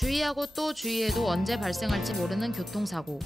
주의하고 또 주의해도 언제 발생할지 모르는 교통사고.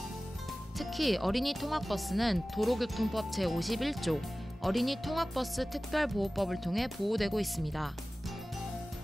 특히 어린이 통학버스는 도로교통법 제51조 어린이 통학버스 특별보호법을 통해 보호되고 있습니다.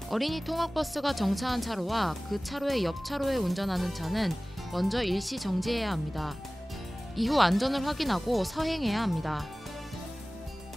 어린이 통학버스가 정차한 차로와 그 차로의 옆 차로에 운전하는 차는 먼저 일시 정지해야 합니다. 이후 안전을 확인하고 서행해야 합니다.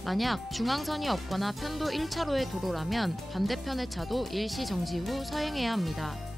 만약 중앙선이 없거나 편도 1차로의 도로라면 반대편의 차도 일시 정지 후 서행해야 합니다.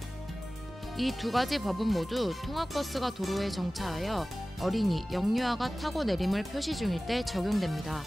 이 두 가지 법은 모두 통학버스가 도로에 정차하여 어린이, 영유아가 타고 내림을 표시 중일 때 적용됩니다.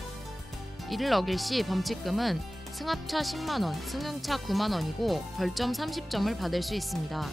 이를 어길 시 범칙금은 승합차 10만원, 승용차 9만원이고 벌점 30점을 받을 수 있습니다.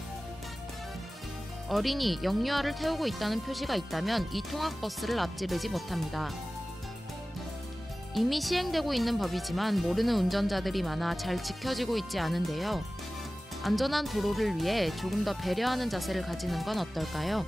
어린이, 영유아를 태우고 있다는 표시가 있다면 이 통학버스를 앞지르지 못합니다. 이미 시행되고 있는 법이지만 모르는 운전자들이 많아 잘 지켜지고 있지 않은데요. 안전한 도로를 위해 조금 더 배려하는 자세를 가지는 건 어떨까요?